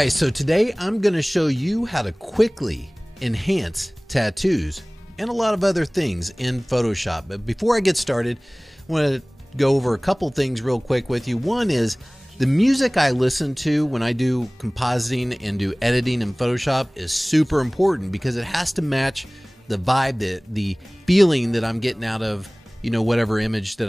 right, so today I'm going to show you how to quickly enhance tattoos and a lot of other things in Photoshop. But before I get started, I want to go over a couple things real quick with you. One is the music I listen to when I do compositing and do editing in Photoshop is super important because it has to match the vibe, the, the feeling that I'm getting out of, you know, whatever image that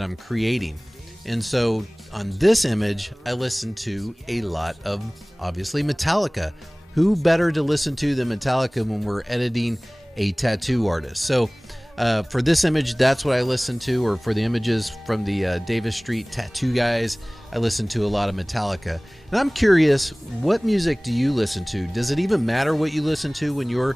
I'm creating. And so on this image, I listen to a lot of obviously Metallica. Who better to listen to than Metallica when we're editing a tattoo artist? So uh, for this image, that's what I listen to, or for the images from the uh, Davis Street Tattoo Guys, I listen to a lot of Metallica. And I'm curious, what music do you listen to? Does it even matter what you listen to when you're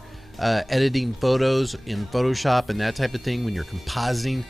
uh, editing photos in Photoshop and that type of thing, when you're compositing?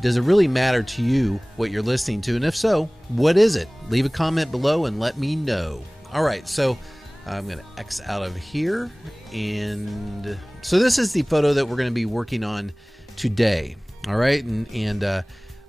Does it really matter to you what you're listening to? And if so, what is it? Leave a comment below and let me know. All right, so I'm going to X out of here. And so this is the photo that we're going to be working on today. All right, and, and uh,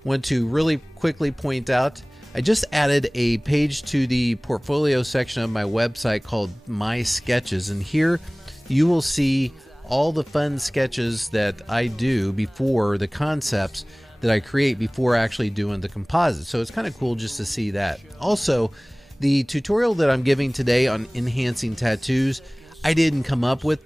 want to really quickly point out I just added a page to the portfolio section of my website called My Sketches, and here you will see all the fun sketches that I do before the concepts that I create before actually doing the composite. So it's kind of cool just to see that. Also, the tutorial that I'm giving today on enhancing tattoos, I didn't come up with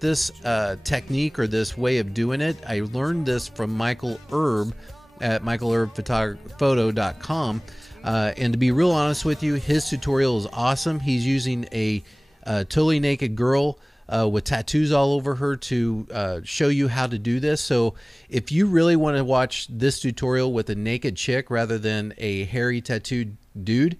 this uh, technique or this way of doing it. I learned this from Michael Herb at michaelherbphoto.com. Uh, and to be real honest with you, his tutorial is awesome. He's using a, a totally naked girl uh, with tattoos all over her to uh, show you how to do this. So if you really want to watch this tutorial with a naked chick rather than a hairy tattooed dude,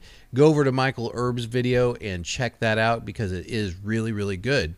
go over to Michael Herb's video and check that out because it is really, really good.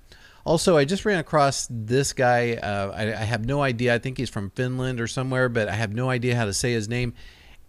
Also, I just ran across this guy. Uh, I, I, have no idea. I think he's from Finland or somewhere, but I have no idea how to say his name.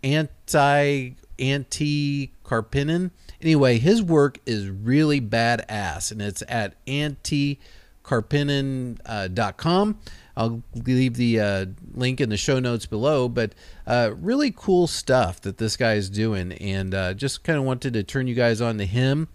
Anti Antti Karppinen. Anyway, his work is really badass, and it's at anttikarppinen.com. Uh, I'll leave the uh, link in the show notes below, but uh, really cool stuff that this guy is doing, and uh, just kind of wanted to turn you guys on to him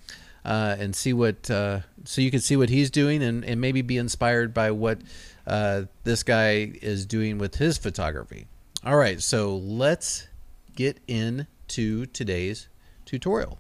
uh, and see what, uh, so you can see what he's doing and, and maybe be inspired by what this guy is doing with his photography. All right, so let's get into today's tutorial.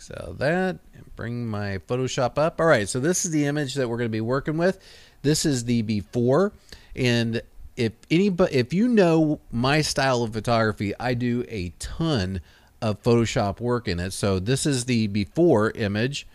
Exile that and bring my Photoshop up. All right, so this is the image that we're going to be working with. This is the before, and if anybody, if you know my style of photography, I do a ton of Photoshop work in it. So this is the before image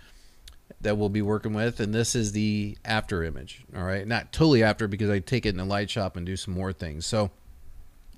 that we'll be working with, and this is the after image. All right, not totally after because I take it in the light shop and do some more things. So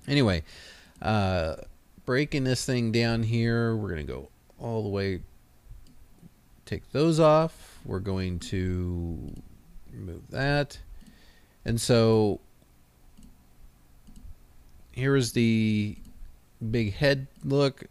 anyway, uh, breaking this thing down here, we're gonna go all the way take those off. We're going to remove that. And so here is the big head look.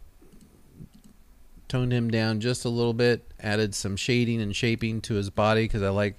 Toned him down just a little bit. Added some shading and shaping to his body because I like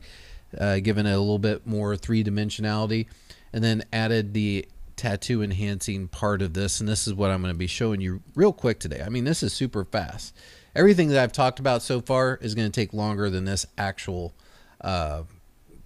uh, giving it a little bit more three dimensionality. And then added the tattoo enhancing part of this. And this is what I'm going to be showing you real quick today. I mean, this is super fast everything that I've talked about so far is going to take longer than this actual uh,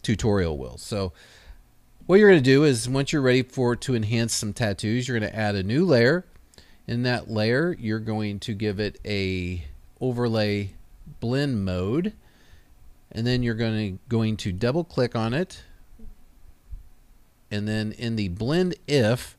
tutorial will. So what you're going to do is once you're ready for to enhance some tattoos, you're going to add a new layer. In that layer, you're going to give it a overlay blend mode. And then you're going to going to double click on it. And then in the blend if,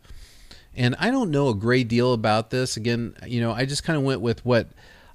and I don't know a great deal about this. Again, you know, I just kind of went with what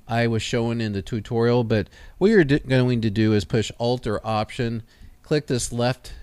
I was showing in the tutorial, but what you're going to do is push Alt or Option, click this left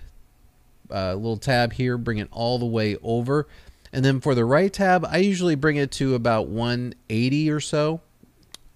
uh, little tab here, bring it all the way over. And then for the right tab, I usually bring it to about 180 or so.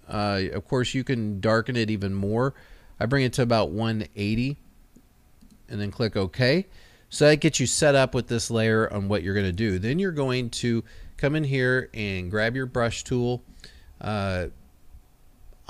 Uh, of course, you can darken it even more. I bring it to about 180 and then click OK. So that gets you set up with this layer on what you're going to do. Then you're going to come in here and grab your brush tool, uh,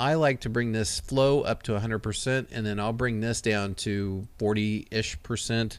I like to bring this flow up to 100% and then I'll bring this down to 40-ish percent.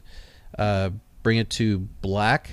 Uh, bring it to black.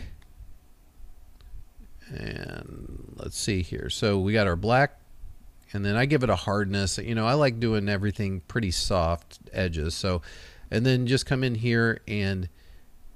And let's see here. So we got our black and then I give it a hardness. You know, I like doing everything pretty soft edges. So, and then just come in here and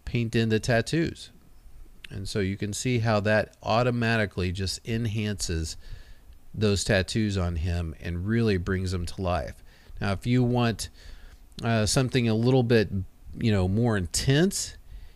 paint in the tattoos. And so you can see how that automatically just enhances those tattoos on him and really brings them to life. Now, if you want uh, something a little bit, you know, more intense,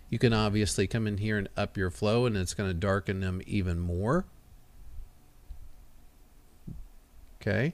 you can obviously come in here and up your flow and it's going to darken them even more. Okay.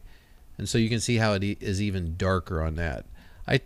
And so you can see how it is even darker on that. I,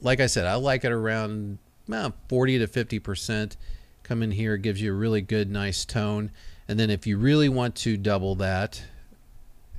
like I said, I like it around well, 40 to 50%. Come in here, gives you a really good, nice tone. And then if you really want to double that,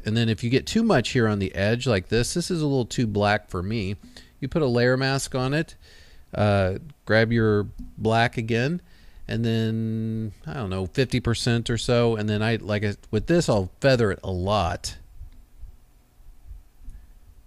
and then if you get too much here on the edge like this, this is a little too black for me. You put a layer mask on it, uh, grab your black again, and then I don't know, 50% or so. And then I like it with this, I'll feather it a lot.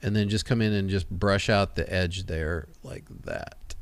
And then just come in and just brush out the edge there like that.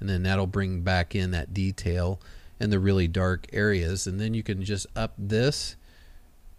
And then that'll bring back in that detail and the really dark areas. And then you can just up this,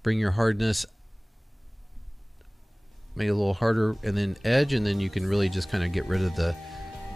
bring your hardness, make it a little harder, and then edge, and then you can really just kind of get rid of the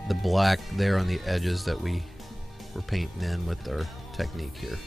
the black there on the edges that we were painting in with our technique here.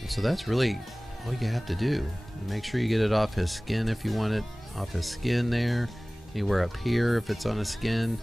And so that's really all you have to do. Make sure you get it off his skin if you want it off his skin there. Anywhere up here if it's on his skin,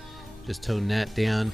just tone that down.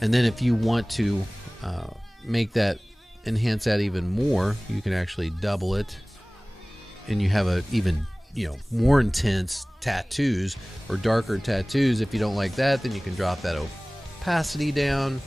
And then if you want to uh, make that enhance that even more, you can actually double it, and you have a even you know more intense tattoos or darker tattoos. If you don't like that, then you can drop that opacity down,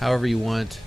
however you want,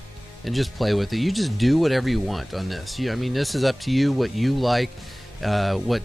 and just play with it. You just do whatever you want on this. You, I mean, this is up to you. What you like, uh, what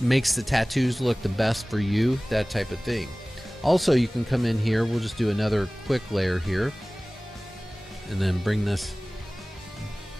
makes the tattoos look the best for you, that type of thing. Also, you can come in here. We'll just do another quick layer here and then bring this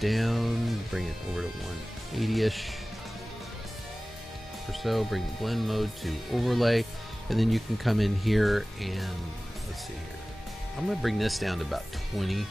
down, bring it over to 180-ish or so, bring the blend mode to overlay, and then you can come in here and, let's see here, I'm to bring this down to about 20,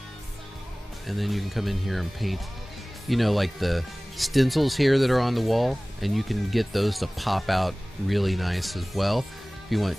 and then you can come in here and paint, you know, like the stencils here that are on the wall, and you can get those to pop out really nice as well. If you want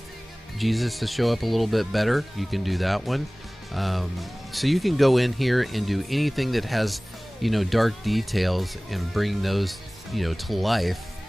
Jesus to show up a little bit better, you can do that one. Um, so you can go in here and do anything that has, you know, dark details and bring those, you know, to life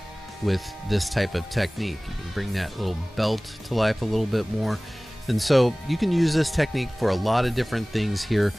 with this type of technique. You can bring that little belt to life a little bit more. And so you can use this technique for a lot of different things here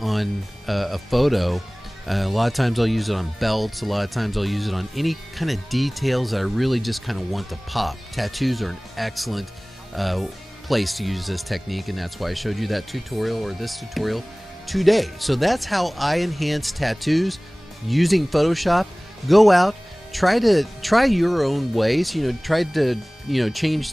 on uh, a photo. Uh, a lot of times I'll use it on belts. A lot of times I'll use it on any kind of details that I really just kind of want to pop. Tattoos are an excellent uh, place to use this technique and that's why I showed you that tutorial or this tutorial today. So that's how I enhance tattoos using Photoshop. Go out, try to try your own ways, you know, try to, you know, change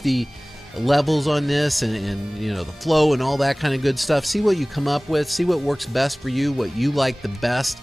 the levels on this and, and you know the flow and all that kind of good stuff. See what you come up with, see what works best for you, what you like the best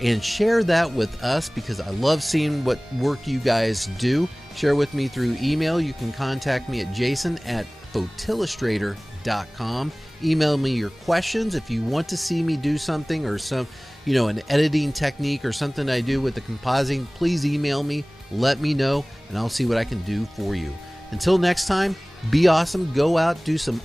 and share that with us because I love seeing what work you guys do. Share with me through email. You can contact me at jason at photillustrator.com. Email me your questions if you want to see me do something or some, you know, an editing technique or something I do with the compositing. Please email me, let me know, and I'll see what I can do for you. Until next time, be awesome, go out, do some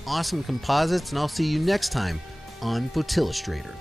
awesome composites, and I'll see you next time on Photillustrator.